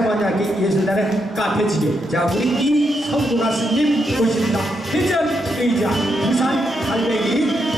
만약에 예술단의 카페지게. 자 우리 이성구가 스님 모십니다. 회전 의자 부산 갈매기.